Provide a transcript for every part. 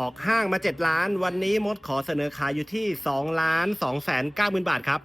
ออกห้างมา 7 ล้าน วันนี้มดขอเสนอขายอยู่ที่ 2 ล้าน2แสน9หมื่นบาทครับ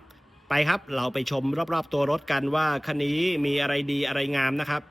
ไปครับเราไปชมรอบๆตัวรถกันว่าคันนี้มีอะไรดีอะไรงามนะครับ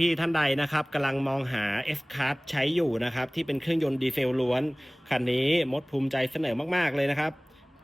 พี่ๆท่านใดนะครับกำลังมองหา S c a r ใช้อยู่นะครับ ที่เป็นเครื่องยนต์ดีเซลล้วน คันนี้มดภูมิใจเสนอมากๆเลยนะครับ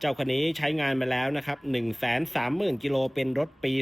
เจ้าคันนี้ใช้งานมาแล้วนะครับ1 3 0 0 0 0กิโลเป็นรถปี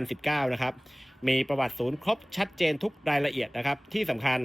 2019 นะครับมีประวัติศูนย์ครบชัดเจนทุกรายละเอียดนะครับที่สำคัญ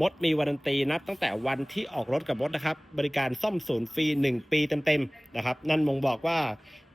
มดมีวารันตีนับตั้งแต่วันที่ออกรถกับมดนะครับ บริการซ่อมศูนย์ฟรี 1 ปีเต็มๆนะครับ นั่นมงบอกว่า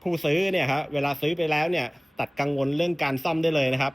ผู้ซื้อเนี่ยครับเวลาซื้อไปแล้วเนี่ยตัดกังวลเรื่องการซ่อมได้เลยนะครับ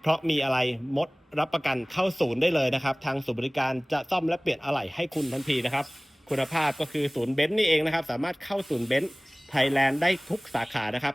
เพราะมีอะไรมดรับประกันเข้าศูนย์ได้เลยนะครับ ทางศูนย์บริการจะซ่อมและเปลี่ยนอะไหล่ให้คุณทันทีนะครับ คุณภาพก็คือศูนย์เบนซ์นี่เองนะครับ สามารถเข้าศูนย์เบนซ์ไทยแลนด์ได้ทุกสาขานะครับ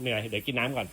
เหนื่อยเดี๋ยวกินน้ำก่อน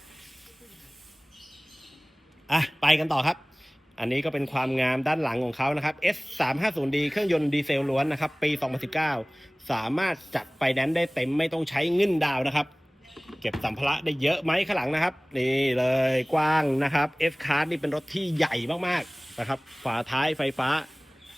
อะไปกันต่อครับ อันนี้ก็เป็นความงามด้านหลังของเขานะครับ S 3 5 0 D เครื่องยนต์ดีเซลล้วนนะครับ ปี 2019 สามารถจัดไปแดนซ์ได้เต็มไม่ต้องใช้เงินดาวนะครับ เก็บสัมภาระได้เยอะไหมข้างหลังนะครับ นี่เลยกว้างนะครับ S Card นี่เป็นรถที่ใหญ่มากๆนะครับ ฝาท้ายไฟฟ้า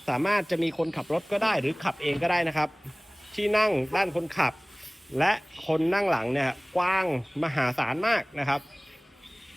สามารถจะมีคนขับรถก็ได้หรือขับเองก็ได้นะครับ ที่นั่งด้านคนขับ และคนนั่งหลังเนี่ยกว้างมหาศาลมากนะครับ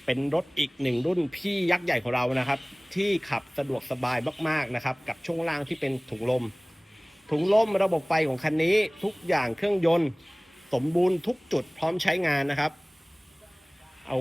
เป็นรถอีกหนึ่งรุ่นพี่ยักษ์ใหญ่ของเรานะครับ ที่ขับสะดวกสบายมากๆนะครับ กับช่วงล่างที่เป็นถุงลม ถุงลมระบบไฟของคันนี้ทุกอย่างเครื่องยนต์ สมบูรณ์ทุกจุดพร้อมใช้งานนะครับเอา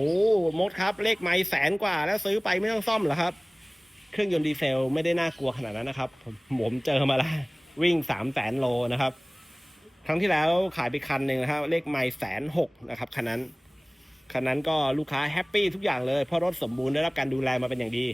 มดครับ เลขไม้แสนกว่าแล้วซื้อไปไม่ต้องซ่อมเหรอครับ เครื่องยนต์ดีเซลไม่ได้น่ากลัวขนาดนั้นนะครับผมผมเจอมาแล้ววิ่งสามแสนโลนะครับ ครั้งที่แล้วขายไปคันหนึ่งนะครับ เลขไม้แสนหกนะครับคันนั้น คันนั้นก็ลูกค้าแฮปปี้ทุกอย่างเลย เพราะรถสมบูรณ์ได้รับการดูแลมาเป็นอย่างดี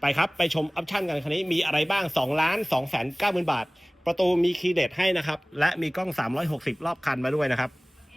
ไปครับ ไปชมออปชั่นกันคันนี้มีอะไรบ้าง2ล้าน2แสน9หมื่นบาท ประตูมีคีย์เด็ดให้นะครับ และมีกล้อง 360 รอบคันมาด้วยนะครับ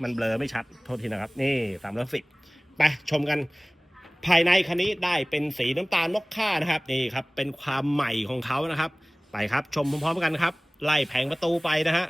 มันเบลอไม่ชัดโทษทีนะครับ นี่310ไปชมกันภายในคันนี้ได้เป็นสีน้ำตาลนกค่านะครับนี่ครับเป็นความใหม่ของเขานะครับ ไปครับชมพร้อมๆกันครับ ไล่แผงประตูไปนะฮะ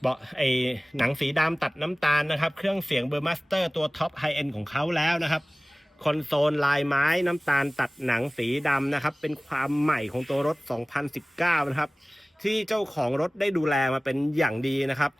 เบาะไอหนังสีดำตัดน้ำตาลนะครับ เครื่องเสียงเบอร์มาสเตอร์ตัวท็อปไฮเอ็นของเขาแล้วนะครับ คอนโซลลายไม้น้ำตาลตัดหนังสีดำนะครับ เป็นความใหม่ของตัวรถ 2019 นะครับ ที่เจ้าของรถได้ดูแลมาเป็นอย่างดีนะครับ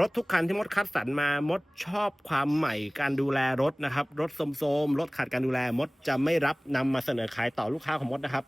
รถทุกคันที่มดคัดสรรมามดชอบความใหม่การดูแลรถนะครับ รถโสมๆรถขาดการดูแลมดจะไม่รับนำมาเสนอขายต่อลูกค้าของมดนะครับ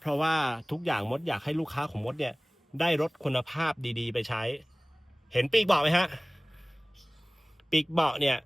เพราะว่าทุกอย่างมดอยากให้ลูกค้าของมดเนี่ยได้รถคุณภาพดี ๆ ไปใช้ เห็นปีกเบาะไหมฮะ ปีกเบาะเนี่ย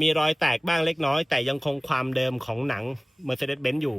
มีรอยแตกบ้างเล็กน้อย แต่ยังคงความเดิมของหนัง Mercedes-Benz อยู่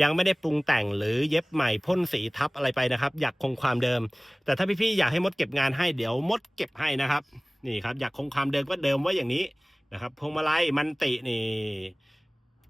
ยังไม่ได้ปรุงแต่งหรือเย็บใหม่พ่นสีทับอะไรไปนะครับ อยากคงความเดิม แต่ถ้าพี่ๆอยากให้มดเก็บงานให้เดี๋ยวมดเก็บให้นะครับ นี่ครับ อยากคงความเดิมก็เดิมไว้อย่างนี้นะครับพวงมาลัยมันตินี่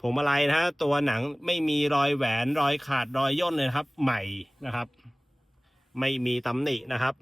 พวงมาลัยนะฮะตัวหนังไม่มีรอยแหวนรอยขาดรอยย่นเลยครับ ใหม่นะครับ ไม่มีตำหนินะครับ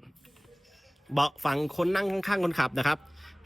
เบาะฝั่งคนนั่งข้างๆคนขับนะครับ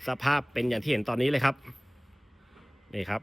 สภาพเป็นอย่างที่เห็นตอนนี้เลยครับ นี่ครับ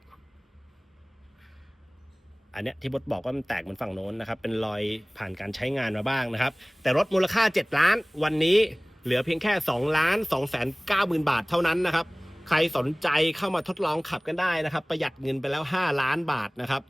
อันเนี้ยที่บดบอกว่ามันแตกเหมือนฝั่งโน้นนะครับ เป็นรอยผ่านการใช้งานมาบ้างนะครับ แต่รถมูลค่า 7 ล้าน วันนี้เหลือเพียงแค่2ล้าน2แสน9หมื่นบาทเท่านั้นนะครับ ใครสนใจเข้ามาทดลองขับกันได้นะครับ ประหยัดเงินไปแล้ว 5 ล้านบาทนะครับ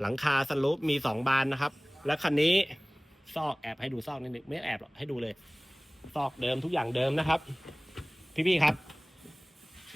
หลังคาสลูปมี 2 บานนะครับ และคันนี้ซอกแอบให้ดูซอกนิดนึงไม่แอบหรอกให้ดูเลย ซอกเดิมทุกอย่างเดิมนะครับ พี่ๆครับ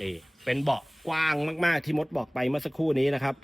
นี่เป็นเบาะกว้างมาก ๆ ที่มดบอกไปเมื่อสักครู่นี้นะครับ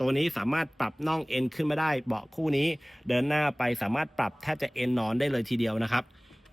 ตัวนี้สามารถปรับน่องเอ็นขึ้นมาได้ เบาะคู่นี้ เดินหน้าไปสามารถปรับแทบจะเอ็นนอนได้เลยทีเดียวนะครับ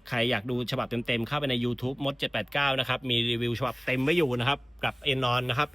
ใครอยากดูฉบับเต็ม ๆ เข้าไปใน YouTube มด 789 นะครับ มีรีวิวฉบับเต็มไว้อยู่นะครับ กับเอ็นนอนนะครับ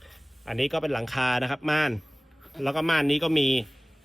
อันนี้ก็เป็นหลังคานะครับ ม่าน แล้วก็ม่านนี้ก็มี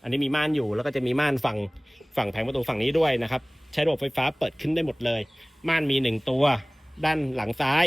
อันนี้มีม่านอยู่ แล้วก็จะมีม่านฝั่งฝั่งแผงประตูฝั่งนี้ด้วยนะครับ ใช้ระบบไฟฟ้าเปิดขึ้นได้หมดเลย ม่านมีหนึ่งตัว ด้านหลังซ้าย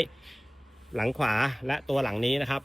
หลังขวาและตัวหลังนี้นะครับ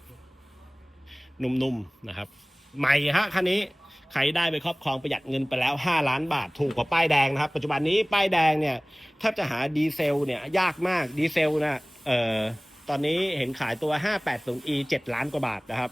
นุ่มๆนะครับ ใหม่ฮะคันนี้ใครได้ไปครอบครองประหยัดเงินไปแล้ว 5 ล้านบาทถูกกว่าป้ายแดงนะครับ ปัจจุบันนี้ป้ายแดงเนี่ยถ้าจะหาดีเซลเนี่ยยากมากดีเซลนะเอ่อตอนนี้เห็นขายตัว 580e 7 ล้านกว่าบาทนะครับ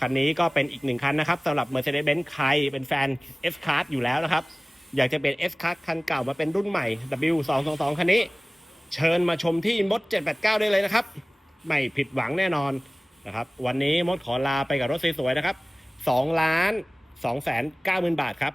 คันนี้ก็เป็นอีกหนึ่งคันนะครับสำหรับ Mercedes-Benz ใครเป็นแฟน S Class อยู่แล้วนะครับ อยากจะเป็น S Class คันเก่ามาเป็นรุ่นใหม่ W222 คันนี้ เชิญมาชมที่มด 789 ได้เลยนะครับ ไม่ผิดหวังแน่นอนนะครับ วันนี้มดขอลาไปกับรถสวยๆนะครับ2ล้าน2แสน9หมื่นบาทครับ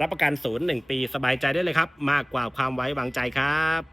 รับประกันศูนย์หนึ่งปีสบายใจได้เลยครับ มากกว่าความไว้วางใจครับ